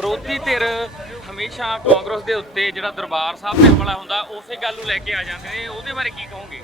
ਵਿਰੋਧੀ ਧਿਰ ਹਮੇਸ਼ਾ ਕਾਂਗਰਸ ਦੇ ਉੱਤੇ ਜਿਹੜਾ ਦਰਬਾਰ ਸਾਹਿਬ ਤੇ ਹਮਲਾ ਹੁੰਦਾ ਉਸੇ ਗੱਲ ਨੂੰ ਲੈ ਕੇ ਆ ਜਾਂਦੇ ਨੇ। ਉਹਦੇ ਬਾਰੇ ਕੀ ਕਹੋਗੇ?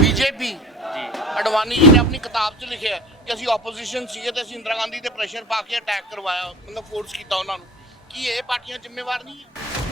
ਬੀਜੇਪੀ ਜੀ। ਅਡਵਾਨੀ ਜੀ ਨੇ ਆਪਣੀ ਕਿਤਾਬ 'ਚ ਲਿਖਿਆ ਕਿ ਅਸੀਂ ਆਪੋਜੀਸ਼ਨ ਸੀਗੇ ਤੇ ਅਸੀਂ ਇੰਦਰਾ ਗਾਂਧੀ ਤੇ ਪ੍ਰੈਸ਼ਰ ਪਾ ਕੇ ਅਟੈਕ ਕਰਵਾਇਆ ਮਤਲਬ ਫੋਰਸ ਕੀਤਾ ਉਹਨਾਂ ਨੂੰ। ਕੀ ਇਹ ਪਾਰਟੀਆਂ ਜ਼ਿੰਮੇਵਾਰ ਨਹੀਂ ਹੈ?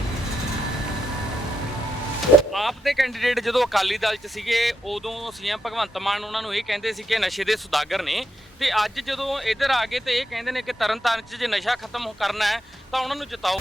ਆਪ ਦੇ ਕੈਂਡੀਡੇਟ ਜਦੋਂ ਅਕਾਲੀ ਦਲ 'ਚ ਸੀਗੇ, ਉਦੋਂ ਸੀਐਮ ਭਗਵੰਤ ਮਾਨ ਉਹਨਾਂ ਨੂੰ ਇਹ ਕਹਿੰਦੇ ਸੀ ਕਿ ਨਸ਼ੇ ਦੇ ਸੁਦਾਗਰ ਨੇ। ਤੇ ਅੱਜ ਜਦੋਂ ਇੱਧਰ ਆ ਗਏ ਤੇ ਇਹ ਕਹਿੰਦੇ ਨੇ ਕਿ ਤਰਨਤਾਰਨ 'ਚ ਜੇ ਨਸ਼ਾ ਖਤਮ ਕਰਨਾ ਹੈ, ਤਾਂ ਉਹਨਾਂ ਨੂੰ ਜਿਤਾਓ।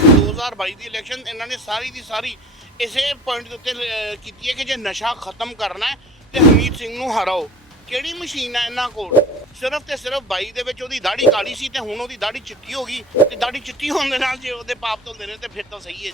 2022 ਦੀ ਇਲੈਕਸ਼ਨ ਇਹਨਾਂ ਨੇ ਸਾਰੀ ਦੀ ਸਾਰੀ ਇਸੇ ਪੁਆਇੰਟ ਦੇ ਉੱਤੇ ਕੀਤੀ ਹੈ ਕਿ ਜੇ ਨਸ਼ਾ ਖਤਮ ਕਰਨਾ ਹੈ, ਤੇ ਹਮੀਤ ਸਿੰਘ ਨੂੰ ਹਰਾਓ। ਕਿਹੜੀ ਮਸ਼ੀਨ ਹੈ ਇਹਨਾਂ ਕੋਲ? ਸਿਰਫ ਤੇ ਸਿਰਫ ਬਾਈ ਦੇ ਵਿੱਚ ਉਹਦੀ ਦਾੜੀ ਕਾਲੀ ਸੀ ਤੇ ਹੁਣ ਉਹਦੀ ਦਾੜੀ ਚਿੱਟੀ ਹੋ ਗਈ, ਤੇ ਦਾੜੀ ਚਿੱਟੀ ਹੋਣ ਦੇ ਨਾਲ ਜੇ ਉਹਦੇ ਪਾਪ ਧੁਲਦੇ ਨੇ, ਤੇ ਫਿਰ ਤਾਂ ਸਹੀ ਹੈ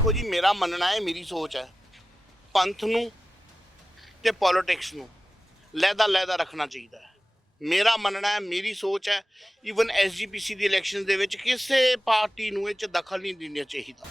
ਦੇਖੋ ਜੀ ਮੇਰਾ ਮੰਨਣਾ ਹੈ ਮੇਰੀ ਸੋਚ ਹੈ। ਪੰਥ ਨੂੰ ਤੇ ਪੋਲਿਟਿਕਸ ਨੂੰ ਲਹਿਦਾ ਲਹਿਦਾ ਰੱਖਣਾ ਚਾਹੀਦਾ ਹੈ। ਮੇਰਾ ਮੰਨਣਾ ਹੈ ਮੇਰੀ ਸੋਚ ਹੈ ਈਵਨ ਐਸਜੀਪੀਸੀ ਦੀ ਇਲੈਕਸ਼ਨ ਦੇ ਵਿੱਚ ਕਿਸੇ ਪਾਰਟੀ ਨੂੰ ਇਹ ਚ ਦਖਲ ਨਹੀਂ ਦੇਣਾ ਚਾਹੀਦਾ।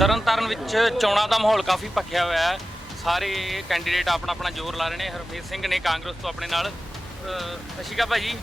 ਤਰਨਤਾਰਨ ਵਿੱਚ ਚੋਣਾਂ ਦਾ ਮਾਹੌਲ ਕਾਫੀ ਭਖਿਆ ਹੋਇਆ ਹੈ। ਸਾਰੇ ਕੈਂਡੀਡੇਟ ਆਪਣਾ ਆਪਣਾ ਜ਼ੋਰ ਲਾ ਰਹੇ ਨੇ। ਹਰਮੀਤ ਸਿੰਘ ਨੇ ਕਾਂਗਰਸ ਤੋਂ ਆਪਣੇ ਨਾਲ। ਅਹ, ਸਤਿ ਸ਼੍ਰੀ ਅਕਾਲ ਭਾਜੀ।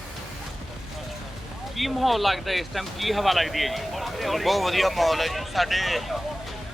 ਕੀ ਮਾਹੌਲ ਲੱਗਦਾ ਇਸ ਟਾਈਮ ਕੀ ਹਵਾ ਲੱਗਦੀ ਹੈ ਜੀ? ਬਹੁਤ ਵਧੀਆ ਮਾਹੌਲ ਹੈ ਜੀ। ਸਾਡੇ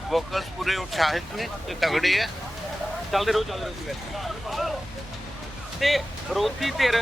ਵੋਕਰਸ ਪੂਰੇ ਉਤਸ਼ਾਹਿਤ ਨੇ ਤੇ ਤਗੜੇ ਆ। ਚੱਲਦੇ ਰਹੋ ਚੱਲਦੇ ਰਹੋ ਨਹੀਂ। ਤੇ ਵਿਰੋਧੀ ਧਿਰ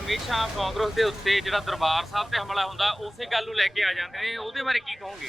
ਹਮੇਸ਼ਾ ਕਾਂਗਰਸ ਦੇ ਉੱਤੇ ਜਿਹੜਾ ਦਰਬਾਰ ਸਾਹਿਬ ਤੇ ਹਮਲਾ ਹੁੰਦਾ ਉਸੇ ਗੱਲ ਨੂੰ ਲੈ ਕੇ ਆ ਜਾਂਦੇ ਨੇ। ਉਹਦੇ ਬਾਰੇ ਕੀ ਕਹੋਗੇ?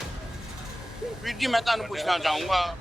ਵੀਰ ਜੀ ਮੈਂ ਤੁਹਾਨੂੰ ਪੁੱਛਣਾ ਚਾਹੂੰਗਾ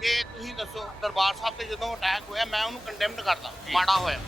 ਕਿ ਤੁਸੀਂ ਦੱਸੋ ਦਰਬਾਰ ਸਾਹਿਬ ਤੇ ਜਦੋਂ ਅਟੈਕ ਹੋਇਆ ਮੈਂ ਉਹਨੂੰ ਕੰਡੈਮਡ ਕਰਦਾ ਮਾੜਾ ਹੋਇਆ।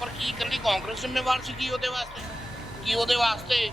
ਪਰ ਕੀ ਇਕੱਲੀ ਕਾਂਗਰਸ ਜ਼ਿੰਮੇਵਾਰ ਸੀ ਕੀ ਉਹਦੇ ਵਾਸਤੇ? ਕੀ ਉਹਦੇ ਵਾਸਤੇ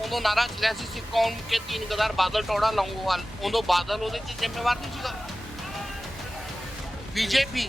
ਉਦੋਂ ਨਾਰਾ ਚੱਲਿਆ ਸੀ ਸਿੱਖ ਕੌਮ ਕੇ ਤੀਨ ਗਦਾਰ ਬਾਦਲ ਟੋੜਾ ਲੌਂਗੋਵਾਲ। ਉਦੋਂ ਬਾਦਲ ਉਹਦੇ ਚ ਜ਼ਿੰਮੇਵਾਰ ਨਹੀਂ ਸੀਗਾ। ਬੀਜੇਪੀ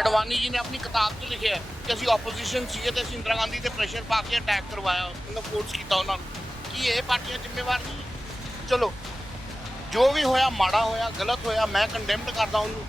ਅਡਵਾਨੀ ਜੀ ਨੇ ਆਪਣੀ ਕਿਤਾਬ 'ਚ ਲਿਖਿਆ ਕਿ ਅਸੀਂ ਆਪੋਜੀਸ਼ਨ ਸੀਗੇ ਤੇ ਅਸੀਂ ਇੰਦਰਾ ਗਾਂਧੀ ਤੇ ਪ੍ਰੈਸ਼ਰ ਪਾ ਕੇ ਅਟੈਕ ਕਰਵਾਇਆ। ਮਤਲਬ ਫੋਰਸ ਕੀਤਾ ਉਹਨਾਂ ਨੂੰ। ਕੀ ਇਹ ਪਾਰਟੀਆਂ ਜ਼ਿੰਮੇਵਾਰ ਨਹੀਂ? ਚਲੋ ਜੋ ਵੀ ਹੋਇਆ ਮਾੜਾ ਹੋਇਆ ਗਲਤ ਹੋਇਆ ਮੈਂ ਕੰਡੈਮਡ ਕਰਦਾ ਉਹਨੂੰ।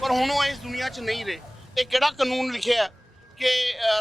ਪਰ ਹੁਣ ਉਹ ਇਸ ਦੁਨੀਆ 'ਚ ਨਹੀਂ ਰਹੇ। ਇਹ ਕਿਹੜਾ ਕਾਨੂੰਨ ਲਿਖਿਆ ਕਿ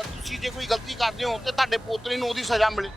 ਤੁਸੀਂ ਜੇ ਕੋਈ ਗਲਤੀ ਕਰਦੇ ਹੋ ਤੇ ਤੁਹਾਡੇ ਪੋਤਰੇ ਨੂੰ ਉਹਦੀ ਸਜ਼ਾ ਮਿਲੇ।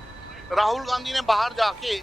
ਰਾਹੁਲ ਗਾਂਧੀ ਨੇ ਬਾਹਰ ਜਾ ਕੇ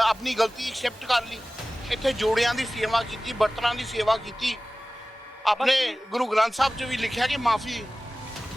ਆਪਣੀ ਗਲਤੀ ਐਕਸੈਪਟ ਕਰ ਲਈ। ਇੱਥੇ ਜੋੜਿਆਂ ਦੀ ਸੇਵਾ ਕੀਤੀ ਬਰਤਨਾਂ ਦੀ ਸੇਵਾ ਕੀਤੀ। ਆਪਣੇ ਗੁਰੂ ਗ੍ਰੰਥ ਸਾਹਿਬ 'ਚ ਵੀ ਲਿਖਿਆ ਕਿ ਮਾਫੀ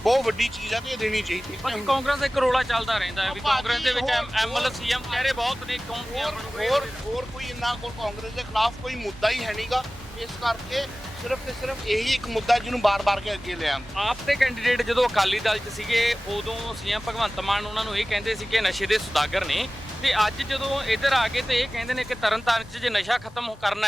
ਬਹੁਤ ਵੱਡੀ ਚੀਜ਼ ਹੈ ਤੇ ਇਹ ਦੇਣੀ ਚਾਹੀਦੀ ਹੈ। ਬਾਕੀ ਕਾਂਗਰਸ ਦਾ ਇੱਕ ਰੋਲਾ ਚੱਲਦਾ ਰਹਿੰਦਾ ਹੈ ਵੀ ਕਾਂਗਰਸ ਦੇ ਵਿੱਚ ਐਮਐਲ ਸੀਐਮ ਚਿਹਰੇ ਬਹੁਤ ਨੇ ਹੋਰ ਹੋਰ ਹੋਰ ਕੋਈ ਇੰਨਾ ਕੋਲ ਕਾਂਗਰਸ ਦੇ ਖਿਲਾਫ ਕੋਈ ਮੁੱਦਾ ਹੀ ਹੈ ਨਹੀਂਗਾ ਇਸ ਕਰਕੇ ਸਿਰਫ ਤੇ ਸਿਰਫ ਇਹੀ ਇੱਕ ਮੁੱਦਾ ਜਿਹਨੂੰ ਬਾਰ-ਬਾਰ ਕੇ ਅੱਗੇ ਲਿਆਉਣ। ਆਪ ਦੇ ਕੈਂਡੀਡੇਟ ਜਦੋਂ ਅਕਾਲੀ ਦਲ 'ਚ ਸੀਗੇ ਉਦੋਂ ਸੀਐਮ ਭਗਵੰਤ ਮਾਨ ਉਹਨਾਂ ਨੂੰ ਇਹ ਕਹਿੰਦੇ ਸੀ ਕਿ ਨਸ਼ੇ ਦੇ ਸੁਦਾਗਰ ਨੇ। ਤੇ ਅੱਜ ਜਦੋਂ ਇੱਧਰ ਆ ਗਏ ਤੇ ਇਹ ਕਹਿੰਦੇ ਨੇ ਕਿ ਤਰਨਤਾਰਨ 'ਚ ਜੇ ਨਸ਼ਾ ਖਤਮ ਕਰਨਾ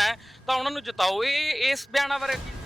ਹੈ ਤਾਂ ਉਹਨਾਂ ਨੂੰ ਜਿਤਾਓ। ਇਹ ਇਸ ਬਿਆਨਾਂ ਬਾਰੇ ਕੀ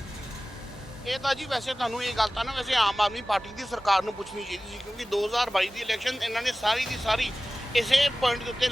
ਇਹ ਤਾਂ ਜੀ ਵੈਸੇ ਤੁਹਾਨੂੰ ਇਹ ਗੱਲ ਤਾਂ ਨਾ ਵੈਸੇ ਆਮ ਆਦਮੀ ਪਾਰਟੀ ਦੀ ਸਰਕਾਰ ਨੂੰ ਪੁੱਛਣੀ ਚਾਹੀਦੀ ਸੀ ਕਿਉਂਕਿ 2022 ਦੀ ਇਲੈਕਸ਼ਨ ਇਹਨਾਂ ਨੇ ਸਾਰੀ ਦੀ ਸਾਰੀ ਇਸੇ ਪੁਆਇੰਟ ਦੇ ਉੱਤੇ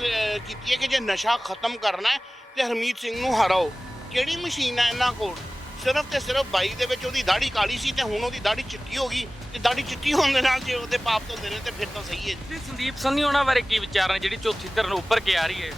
ਕੀਤੀ ਹੈ ਕਿ ਜੇ ਨਸ਼ਾ ਖਤਮ ਕਰਨਾ ਹੈ ਤੇ ਹਰਮੀਤ ਸਿੰਘ ਨੂੰ ਹਰਾਓ। ਕਿਹੜੀ ਮਸ਼ੀਨ ਹੈ ਇਹਨਾਂ ਕੋਲ? ਸਿਰਫ ਤੇ ਸਿਰਫ 22 ਦੇ ਵਿੱਚ ਉਹਦੀ ਦਾੜੀ ਕਾਲੀ ਸੀ ਤੇ ਹੁਣ ਉਹਦੀ ਦਾੜੀ ਚਿੱਟੀ ਹੋ ਗਈ ਤੇ ਦਾੜੀ ਚਿੱਟੀ ਹੋਣ ਦੇ ਨਾਲ ਜੇ ਉਹਦੇ ਪਾਪ ਧੁਲਦੇ ਨੇ ਤੇ ਫਿਰ ਤਾਂ ਸਹੀ ਹੈ। ਤੇ ਸੰਦੀਪ ਸੰਨੀ ਉਹਨਾਂ ਬਾਰੇ ਕੀ ਵਿਚਾਰ ਨੇ ਜਿਹੜੀ ਚੌਥੀ ਧਿਰ ਨੂੰ ਉੱਪਰ ਕੇ ਆ ਰਹੀ ਹੈ?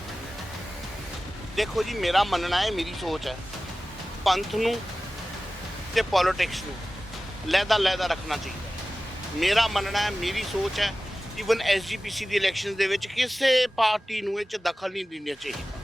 ਦੇਖੋ ਜੀ ਮੇਰਾ ਮੰਨਣਾ ਹੈ ਮੇਰੀ ਸੋਚ ਹੈ। ਪੰਥ ਨੂੰ ਤੇ ਪੋਲਿਟਿਕਸ ਨੂੰ ਲਹਿਦਾ ਲਹਿਦਾ ਰੱਖਣਾ ਚਾਹੀਦਾ ਮੇਰਾ ਮੰਨਣਾ ਹੈ ਮੇਰੀ ਸੋਚ ਹੈ ਈਵਨ ਐਸਜੀਪੀਸੀ ਦੀ ਇਲੈਕਸ਼ਨ ਦੇ ਵਿੱਚ ਕਿਸੇ ਪਾਰਟੀ ਨੂੰ ਇਹ ਚ ਦਖਲ ਨਹੀਂ ਦੇਣਾ ਚਾਹੀਦਾ।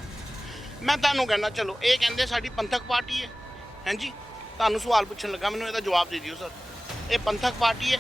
ਮੈਂ ਤੁਹਾਨੂੰ ਕਹਿਣਾ ਚਲੋ ਇਹ ਕਹਿੰਦੇ ਸਾਡੀ ਪੰਥਕ ਪਾਰਟੀ ਹੈ। ਹਾਂਜੀ? ਤੁਹਾਨੂੰ ਸਵਾਲ ਪੁੱਛਣ ਲੱਗਾ, ਮੈਨੂੰ ਇਹਦਾ ਜਵਾਬ ਦੇ ਦਿਓ ਸਰ। ਇਹ ਪੰਥਕ ਪਾਰਟੀ ਹੈ।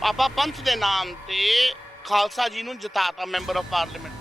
ਪਾਪਾ ਪੰਥ ਦੇ ਨਾਮ ਤੇ ਖਾਲਸਾ ਜੀ ਨੂੰ ਜਿਤਾਤਾ ਮੈਂਬਰ ਆਫ ਪਾਰਲੀਮੈਂਟ।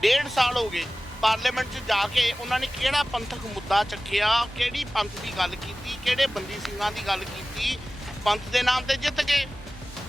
ਡੇਢ ਸਾਲ ਹੋ ਗਏ, ਪਾਰਲੀਮੈਂਟ 'ਚ ਜਾ ਕੇ ਉਹਨਾਂ ਨੇ ਕਿਹੜਾ ਪੰਥਕ ਮੁੱਦਾ ਚੱਕਿਆ, ਕਿਹੜੀ ਪੰਥ ਦੀ ਗੱਲ ਕੀਤੀ, ਕਿਹੜੇ ਬੰਦੀ ਸਿੰਘਾਂ ਦੀ ਗੱਲ ਕੀਤੀ, ਪੰਥ ਦੇ ਨਾਮ ਤੇ ਜਿੱਤ ਗਏ।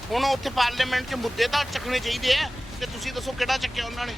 ਹੁਣ ਉੱਥੇ ਪਾਰਲੀਮੈਂਟ 'ਚ ਮੁੱਦੇ ਤਾਂ ਚੱਕਣੇ ਚਾਹੀਦੇ ਆ। ਤੇ ਤੁਸੀਂ ਦੱਸੋ ਕਿਹੜਾ ਚੱਕਿਆ ਉਹਨਾਂ ਨੇ?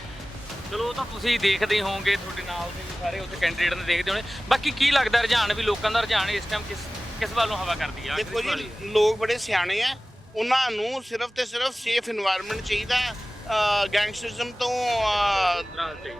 ਚਲੋ ਉਹ ਤਾਂ ਤੁਸੀਂ ਦੇਖਦੇ ਹੋਵੋਗੇ ਤੁਹਾਡੇ ਨਾਲ ਦੇ ਸਾਰੇ ਉੱਥੇ ਕੈਂਡੀਡੇਟ ਨੇ ਦੇਖਦੇ ਹੋਣੇ। ਬਾਕੀ ਕੀ ਲੱਗਦਾ ਰੁਝਾਨ ਵੀ ਲੋਕਾਂ ਦਾ ਰੁਝਾਨ ਇਸ ਟਾਈਮ ਕਿਸ ਕਿਸ ਵੱਲ ਨੂੰ ਹਵਾ ਕਰਦੀ ਆ ਦੇਖੋ ਜੀ ਲੋਕ ਬੜੇ ਸਿਆਣੇ ਆ। ਉਹਨਾਂ ਨੂੰ ਸਿਰਫ ਤੇ ਸਿਰਫ ਸੇਫ এনवायरमेंट ਚਾਹੀਦਾ ਗੈਂਗਸਟਰਿਜ਼ਮ ਤੋਂ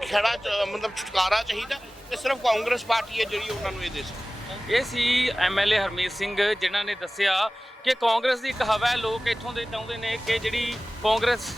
ਖੜਾ ਮਤਲਬ ਛੁਟਕਾਰਾ ਚਾਹੀਦਾ। ਤੇ ਸਿਰਫ ਕਾਂਗਰਸ ਪਾਰਟੀ ਹੈ ਜਿਹੜੀ ਉਹਨਾਂ ਨੂੰ ਇਹ ਦੇ ਸਕਦੀ। ਇਹ ਸੀ ਐਮਐਲਏ ਹਰਮੀਤ ਸਿੰਘ, ਜਿਨ੍ਹਾਂ ਨੇ ਦੱਸਿਆ ਕਿ ਕਾਂਗਰਸ ਦੀ ਇੱਕ ਹਵਾ ਹੈ, ਲੋਕ ਇੱਥੋਂ ਦੇ ਚਾਹੁੰਦੇ ਨੇ ਕਿ ਜਿਹੜੀ ਕਾਂਗਰਸ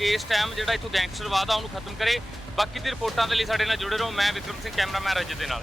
ਇਸ ਟਾਈਮ ਜਿਹੜਾ ਇੱਥੋਂ ਗੈਂਗਸਟਰਵਾਦ ਆ, ਉਹਨੂੰ ਖਤਮ ਕਰੇ। ਬਾਕੀ ਦੀ ਰਿਪੋਰਟਾਂ ਦੇ ਲਈ ਸਾਡੇ ਨਾਲ ਜੁੜੇ ਰਹੋ। ਮੈਂ ਵਿਕਰਮ ਸਿੰਘ, ਕੈਮਰਾਮੈਨ ਰਜਤ ਦੇ ਨਾਲ।